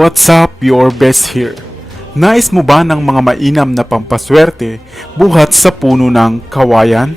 What's up? Your best here. Nais mo ba ng mga mainam na pampaswerte buhat sa puno ng kawayan?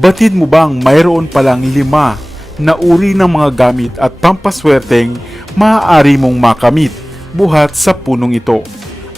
Batid mo bang mayroon palang lima na uri ng mga gamit at pampaswerteng maaari mong makamit buhat sa punong ito?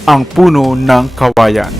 Ang puno ng kawayan.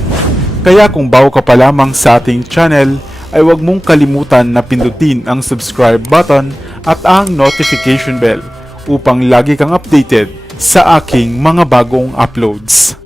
Kaya kung bago ka pa lamang sa ating channel, ay huwag mong kalimutan na pindutin ang subscribe button at ang notification bell upang lagi kang updated sa aking mga bagong uploads.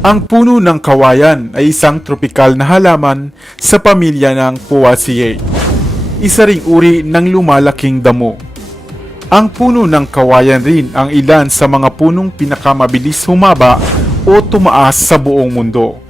Ang puno ng kawayan ay isang tropikal na halaman sa pamilya ng Poaceae. Isa ring uri ng lumalaking damo. Ang puno ng kawayan rin ang ilan sa mga punong pinakamabilis humaba o tumaas sa buong mundo.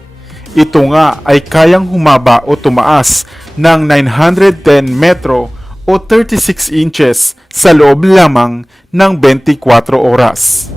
Ito nga ay kayang humaba o tumaas ng 910 metro o 36 inches sa loob lamang ng 24 oras.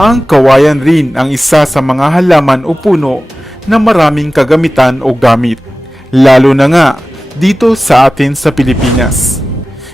Ang kawayan rin ang isa sa mga halaman o puno na maraming kagamitan o gamit, lalo na nga dito sa atin sa Pilipinas.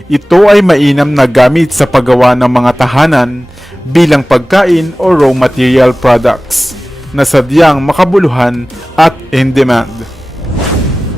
Ito ay mainam na gamit sa paggawa ng mga tahanan bilang pagkain o raw material products na sadyang makabuluhan at in demand.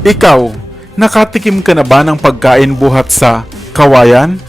Ikaw, nakatikim ka na ba ng pagkain buhat sa kawayan?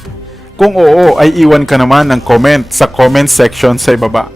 Kung oo, ay iwan ka naman ng comment sa comment section sa ibaba.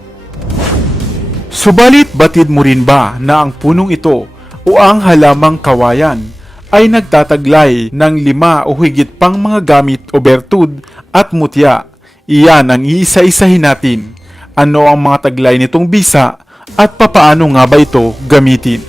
Subalit batid mo rin ba na ang punong ito o ang halamang kawayan ay nagtataglay ng lima o higit pang mga gamit o bertud at mutya. Iyan ang iisa-isahin natin. Ano ang mga taglay nitong bisa at papaano nga ba ito gamitin?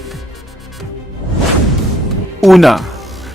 Una,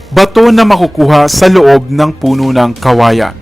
bato na makukuha sa loob ng puno ng kawayan.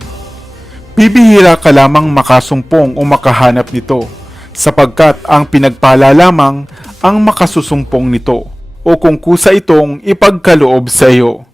Bibihira ka lamang makasumpong o makahanap nito sapagkat ang pinagpala lamang ang makasusumpong nito o kung kusa itong ipagkaloob sa iyo.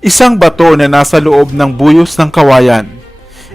Isang bato na nasa loob ng buyos ng kawayan.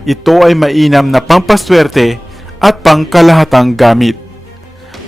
Ito ay mainam na pampaswerte at pangkalahatang gamit.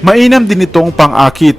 Mainam din itong pangakit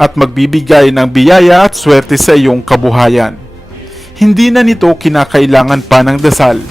at magbibigay ng biyaya at swerte sa iyong kabuhayan. Hindi na nito kinakailangan pa ng dasal,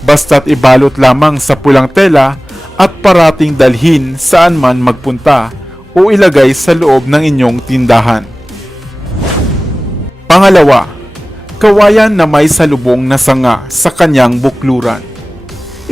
basta't ibalot lamang sa pulang tela at parating dalhin saan man magpunta o ilagay sa loob ng inyong tindahan. Pangalawa, kawayan na may salubong na sanga sa kanyang bukluran.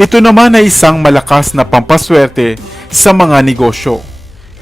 Ito naman ay isang malakas na pampaswerte sa mga negosyo.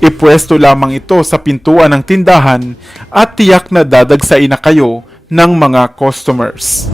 Ipwesto lamang ito sa pintuan ng tindahan at tiyak na dadagsain na kayo ng mga customers.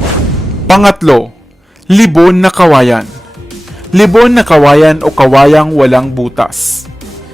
Pangatlo, libon na kawayan. Libon na kawayan o kawayang walang butas.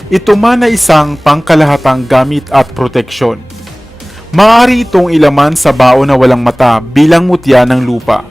Ito man ay isang pangkalahatang gamit at proteksyon. Maaari itong ilaman sa baon na walang mata bilang mutya ng lupa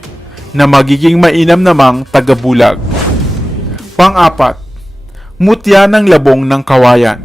na magiging mainam namang tagabulag. Pang-apat, mutya ng labong ng kawayan.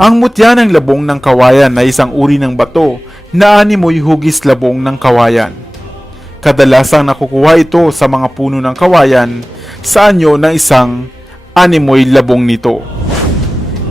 Ang mutya ng labong ng kawayan ay isang uri ng bato na animoy hugis labong ng kawayan. Kadalasang nakukuha ito sa mga puno ng kawayan sa anyo ng isang animoy labong nito.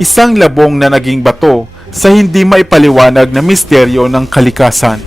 Isang labong na naging bato sa hindi maipaliwanag na misteryo ng kalikasan.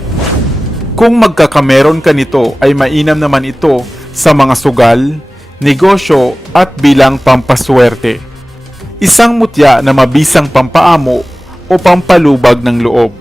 Kung magkakameron ka nito ay mainam naman ito sa mga sugal, negosyo at bilang pampaswerte. Isang mutya na mabisang pampaamo o pampalubag ng loob.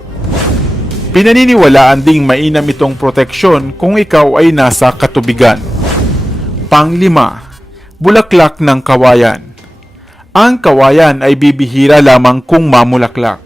Pinaniniwalaan ding mainam itong proteksyon kung ikaw ay nasa katubigan. Panglima, bulaklak ng kawayan. Ang kawayan ay bibihira lamang kung mamulaklak.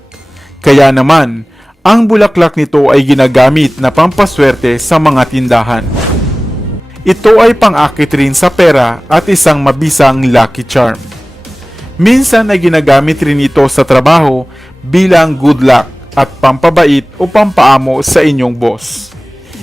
Kaya naman, ang bulaklak nito ay ginagamit na pampaswerte sa mga tindahan. Ito ay pang-akit rin sa pera at isang mabisang lucky charm. Minsan ay ginagamit rin ito sa trabaho bilang good luck at pampabait o pampaamo sa inyong boss.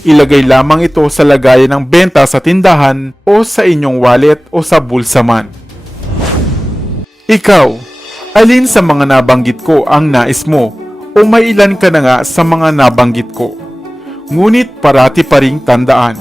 Ilagay lamang ito sa lagayan ng benta sa tindahan o sa inyong wallet o sa bulsa man. Ikaw, alin sa mga nabanggit ko ang nais mo o may ilan ka na nga sa mga nabanggit ko? Ngunit parati pa ring tandaan.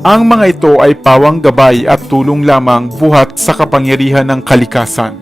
Ang mga ito ay pawang gabay at tulong lamang buhat sa kapangyarihan ng kalikasan.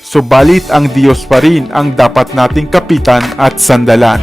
Subalit ang Diyos pa rin ang dapat nating kapitan at sandalan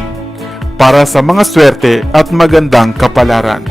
para sa mga swerte at magandang kapalaran.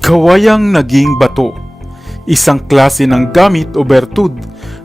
Kawayang naging bato. isang klase ng gamit o bertud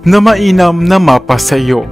na mainam na mapa sa iyo.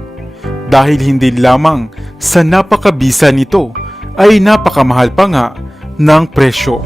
Dahil hindi lamang sa napakabisa nito ay napakamahal pa nga ng presyo.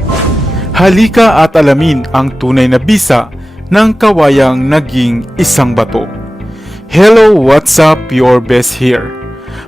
Halika at alamin ang tunay na bisa ng kawayang naging isang bato. Hello, what's up? Your best here.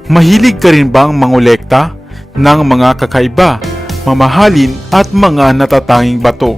Mahilig ka rin bang mangolekta ng mga kakaiba, mamahalin at mga natatanging bato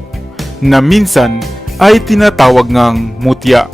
na minsan ay tinatawag ngang mutya?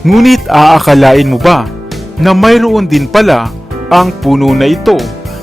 Ngunit aakalain mo ba na mayroon din pala ang puno na ito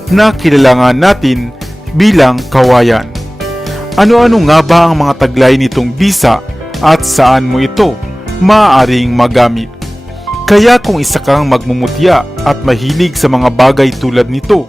na kilalangan natin bilang kawayan? Ano-ano nga ba ang mga taglay nitong bisa at saan mo ito maaaring magamit? Kaya kung isa kang magmumutya at mahilig sa mga bagay tulad nito,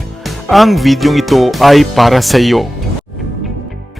ang videong ito ay para sa iyo.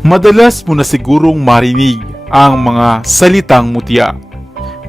Madalas mo na sigurong marinig ang mga salitang mutya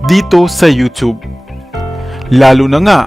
dito sa YouTube. Lalo na nga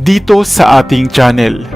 dito sa ating channel.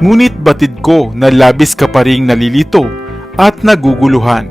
Ngunit batid ko na labis ka pa ring nalilito at naguguluhan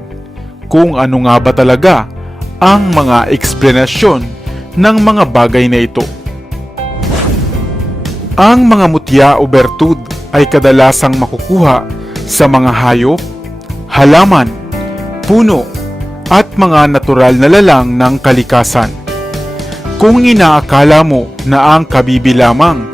kung ano nga ba talaga ang mga eksplanasyon ng mga bagay na ito. Ang mga mutya o bertud ay kadalasang makukuha sa mga hayop, halaman, puno, at mga natural na lalang ng kalikasan. Kung inaakala mo na ang kabibi lamang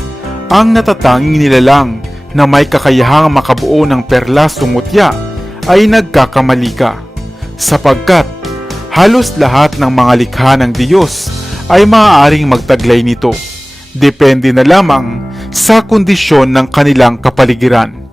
ang natatanging nilalang na may kakayahang makabuo ng perlas o mutya, ay nagkakamali ka. Sapagkat halos lahat ng mga likha ng Diyos ay maaaring magtaglay nito. Depende na lamang sa kondisyon ng kanilang kapaligiran.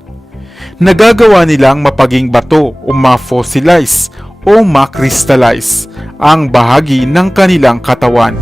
Nagagawa nilang mapaging bato o ma-fossilize o ma-crystallize ang bahagi ng kanilang katawan.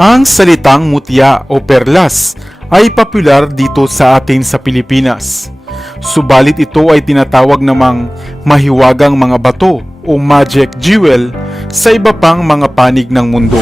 Ang salitang mutya o perlas ay popular dito sa atin sa Pilipinas. Subalit ito ay tinatawag namang mahiwagang mga bato o magic jewel sa iba pang mga panig ng mundo.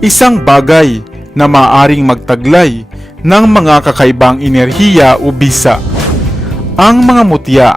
Isang bagay na maaring magtaglay ng mga kakaibang enerhiya o bisa. Ang mga mutya,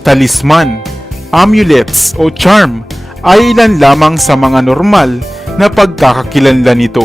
talisman, amulets o charm ay ilan lamang sa mga normal na pagkakakilanlan nito.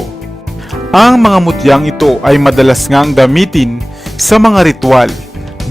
Ang mga mutyang ito ay madalas ngang gamitin sa mga ritual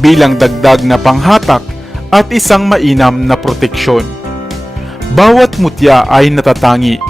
bilang dagdag na panghatak at isang mainam na proteksyon. Bawat mutya ay natatangi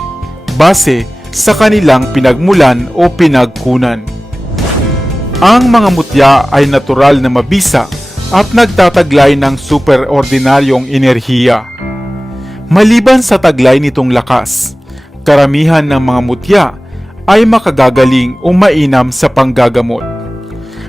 base sa kanilang pinagmulan o pinagkunan. Ang mga mutya ay natural na mabisa at nagtataglay ng superordinaryong enerhiya. Maliban sa taglay nitong lakas, karamihan ng mga mutya ay makagagaling o mainam sa panggagamot.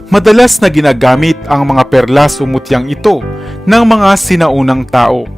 Madalas na ginagamit ang mga perlas o mutyang ito ng mga sinaunang tao.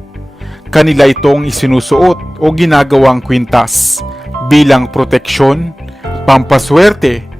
Kanila itong isinusuot o ginagawang kwintas bilang proteksyon, pampaswerte,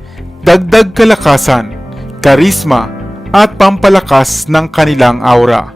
dagdag kalakasan, karisma, at pampalakas ng kanilang aura.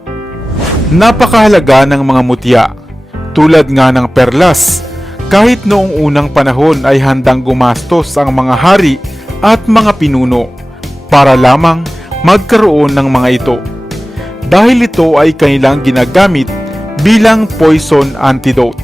Napakahalaga ng mga mutya, tulad nga ng perlas, kahit noong unang panahon ay handang gumastos ang mga hari at mga pinuno para lamang magkaroon ng mga ito. Dahil ito ay kanilang ginagamit bilang poison antidote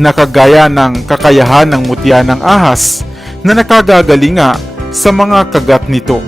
na kagaya ng kakayahan ng mutya ng ahas na nakagagaling nga sa mga kagat nito.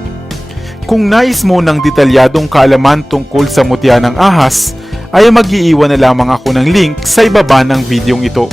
Kung nais mo ng detalyadong kaalaman tungkol sa mutya ng ahas, ay mag-iiwan na lamang ako ng link sa ibaba ng videong ito.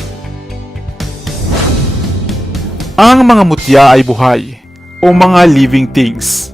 Ang mga mutya ay buhay o mga living things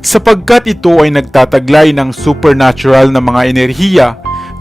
sapagkat ito ay nagtataglay ng supernatural na mga enerhiya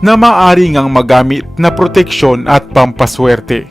na maaari ngang magamit na proteksyon at pampaswerte.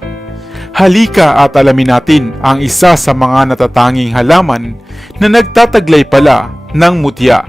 Halika at alamin natin ang isa sa mga natatanging halaman na nagtataglay pala ng mutya,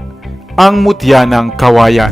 ang mutya ng kawayan.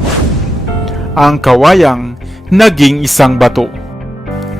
Ang kawayang naging isang bato.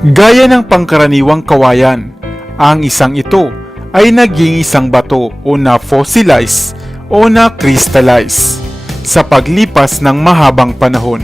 Gaya ng pangkaraniwang kawayan, ang isang ito ay naging isang bato o na-fossilize o na-crystallize sa paglipas ng mahabang panahon.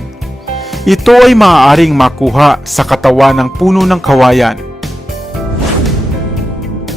Ito ay maaaring makuha sa katawan ng puno ng kawayan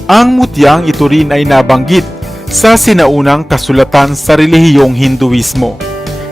ang mutyang ito rin ay nabanggit sa sinaunang kasulatan sa relihiyong Hinduismo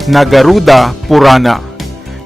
na Garuda Purana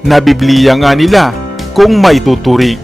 na Biblia nga nila kung maituturing.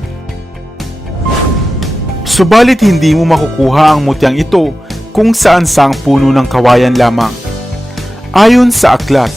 Subalit hindi mo makukuha ang mutyang ito kung saan saang puno ng kawayan lamang. Ayon sa aklat,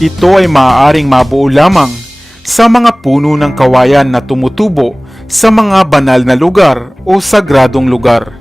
ito ay maaaring mabuo lamang sa mga puno ng kawayan na tumutubo sa mga banal na lugar o sagradong lugar.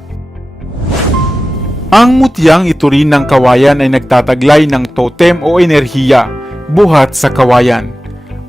Ang mutyang ito rin ng kawayan ay nagtataglay ng totem o enerhiya buhat sa kawayan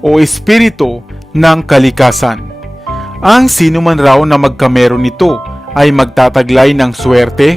o espiritu ng kalikasan. Ang sino man raw na magkamero nito ay magtataglay ng swerte,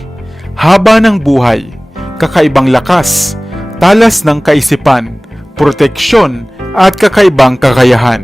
haba ng buhay, kakaibang lakas, talas ng kaisipan, proteksyon at kakaibang kakayahan.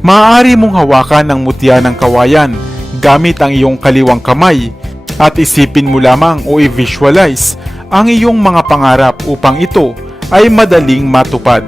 Maaari mong hawakan ang mutya ng kawayan gamit ang iyong kaliwang kamay at isipin mo lamang o i-visualize ang iyong mga pangarap upang ito ay madaling matupad.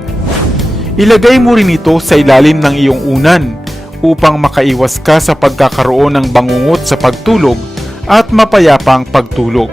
Ilagay mo rin ito sa ilalim ng iyong unan upang makaiwas ka sa pagkakaroon ng bangungot sa pagtulog at mapayapang pagtulog.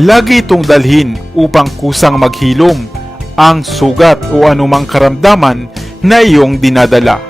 Lagi itong dalhin upang kusang maghilom ang sugat o anumang karamdaman na iyong dinadala.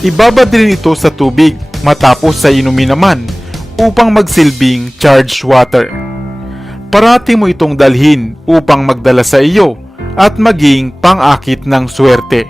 Ibabad din ito sa tubig matapos sa inumin naman upang magsilbing charged water. Parati mo itong dalhin upang magdala sa iyo at maging pang-akit ng swerte.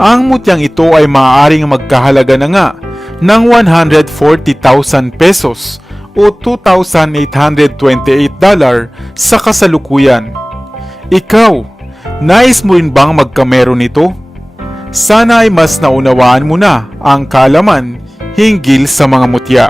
Ang mutyang ito ay maaaring magkahalaga na nga ng 140,000 pesos o 2,828 dollar sa kasalukuyan. Ikaw, nais mo rin bang magkamero nito? Sana ay mas naunawaan mo na ang kalaman hinggil sa mga mutya.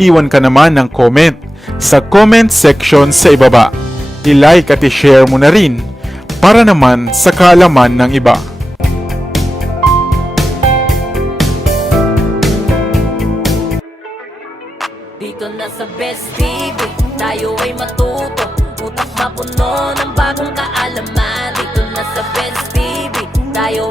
Iwan ka naman ng comment sa comment section sa ibaba. I-like at i-share mo na rin para naman sa kaalaman ng iba.